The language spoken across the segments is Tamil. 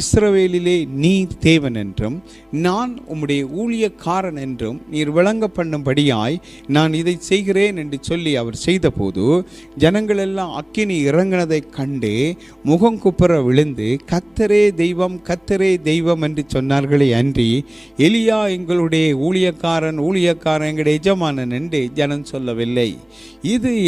இஸ்ரவேலிலே நீர் தேவன் என்றும் நான் உம்முடைய ஊழியக்காரன் என்றும் நீர் விளங்க பண்ணும்படியாய் நான் இதை செய்கிறேன் என்று சொல்லி அவர் செய்தபோது ஜனங்கள் எல்லாம் அக்கினி இறங்கினதைக் கண்டு முகம் குப்புற விழுந்து கத்தரே தெய்வம் கத்தரே தெய்வம் என்று சொன்னார்களே அன்றி எலியா எங்களுடைய ஊழியக்காரன் ஊழியக்காரன் எங்களுடைய எஜமானன் என்று ஜனம் சொல்லவில்லை. இது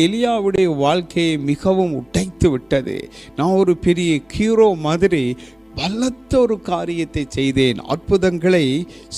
எலியாவுடைய வாழ்க்கையை மிகவும் உடைத்து விட்டது நான் ஒரு பெரிய ஹீரோ மாதிரி பலத்த ஒரு காரியத்தை செய்தேன் அற்புதங்களை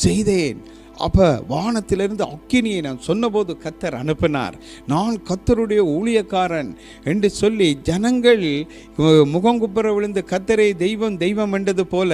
செய்தேன். அப்போ வானத்திலிருந்து அக்கினியை நான் சொன்னபோது கத்தர் அனுப்பினார். நான் கத்தருடைய ஊழியக்காரன் என்று சொல்லி ஜனங்கள் முகங்குப்புற விழுந்து கத்தரை தெய்வம் தெய்வம் என்றது போல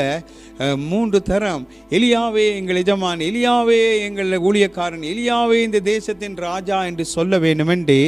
மூன்று தரம். எலியாவே எங்கள் எஜமான் எலியாவே எங்கள் ஊழியக்காரன் எலியாவே இந்த தேசத்தின் ராஜா என்று சொல்ல வேண்டுமென்று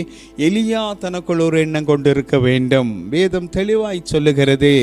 எலியா தனக்குள் ஒரு எண்ணம் கொண்டிருக்க வேண்டும். வேதம் தெளிவாய் சொல்லுகிறது.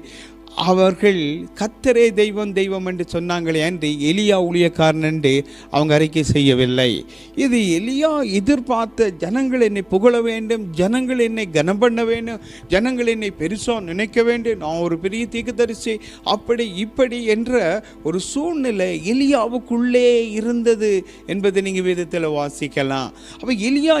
அவர்கள் கத்தரே தெய்வம் தெய்வம் என்று சொன்னாங்களே அன்று எலியா ஊழியக்காரன் என்று அவங்க அறிக்கை செய்யவில்லை. இது எலியா எதிர்பார்த்த ஜனங்கள் என்னை புகழ வேண்டும் ஜனங்கள் என்னை கனம் பண்ண வேண்டும் ஜனங்கள் என்னை பெருசாக நினைக்க வேண்டும் நான் ஒரு பெரிய தீர்க்கதரிசி அப்படி இப்படி என்ற ஒரு சூழ்நிலை எலியாவுக்குள்ளே இருந்தது என்பதை நீங்கள் விதத்தில் வாசிக்கலாம். அப்போ எலியா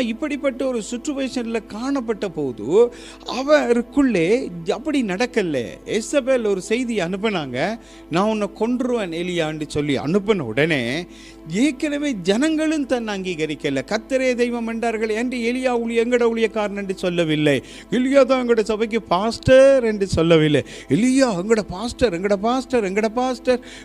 இப்படிப்பட்ட ஒரு சுச்சுவேஷனில் காணப்பட்ட போது அவருக்குள்ளே அப்படி நடக்கலை. எசபேல் ஒரு செய்தி அனுப்பினாங்க. நான் உன்னை கொன்றுவேன் எலியான்னு சொல்லி அனுப்பின உடனே ஏற்கனவே ஜனங்களும் தன் அங்கீகரிக்கலை. கத்தரே தெய்வம் என்றார்கள் என்று எலியா ஊழி எங்கட ஊழியக்காரன் என்று சொல்லவில்லை. எலியா தான் எங்கட சபைக்கு பாஸ்டர் என்று சொல்லவில்லை. எலியா எங்கட பாஸ்டர் எங்கட பாஸ்டர் எங்கட பாஸ்டர்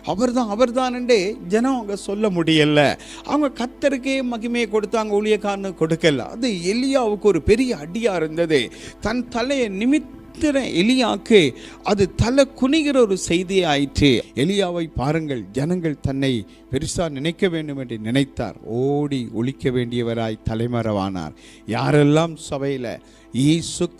அவர்தான் அவர்தான் என்றே ஜனம் அவங்க சொல்ல முடியல. அவங்க கத்தருக்கே மகிமையை கொடுத்தாங்க ஊழியக்காரனுக்கு கொடுக்கல. அது எலியாவுக்கு ஒரு பெரிய அடியா இருந்தது. தன் தலையை நிமித்த நித்திர எலியாக்கு அது தலை குனிகிற ஒரு செய்தி ஆயிற்று எலியாவை பாருங்கள் ஜனங்கள் தன்னை பெருசா நினைக்க வேண்டும் என்று நினைத்தார். ஓடி ஒழிக்க வேண்டியவராய் தலைமறைவானார். யாரெல்லாம் சபையில் ஈசு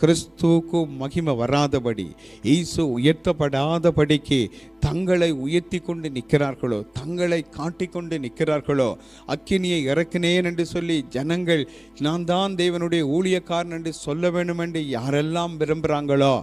கிறிஸ்துவுக்கு மகிமை வராதபடி ஈசு உயர்த்தப்படாதபடிக்கு தங்களை உயர்த்தி கொண்டு நிற்கிறார்களோ தங்களை காட்டிக்கொண்டு நிற்கிறார்களோ அக்கினியை இறக்கினேன் என்று சொல்லி ஜனங்கள் நான் தான் தேவனுடைய ஊழியக்காரன் என்று சொல்ல வேண்டும் என்று யாரெல்லாம் விரும்புகிறாங்களோ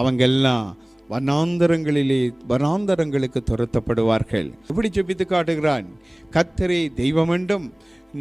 அவங்கெல்லாம் வனாந்தரங்களிலே வனாந்தரங்களுக்கு துரத்தப்படுவார்கள். எப்படி ஜெபித்து காட்டுகிறான் கத்தரே தெய்வமென்றும்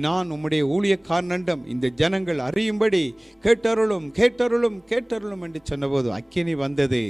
நான் உம்முடைய ஊழியக்காரனண்டம் இந்த ஜனங்கள் அறியும்படி கேட்டருளும் கேட்டருளும் கேட்டருளும் என்று சொன்னபோது அக்கினி வந்தது.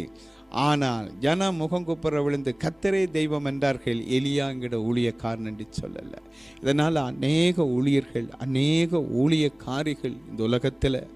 ஆனால் ஜன முகங்குப்புற விழுந்து கத்தரே தெய்வம் என்றார்கள். எலியாங்கிட ஊழியக்காரன் என்று சொல்லலை. இதனால் அநேக ஊழியர்கள் அநேக ஊழியக்காரிகள் இந்த உலகத்தில்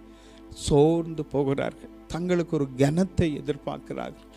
சோர்ந்து போகிறார்கள். தங்களுக்கு ஒரு கனத்தை எதிர்பார்க்கிறார்கள்.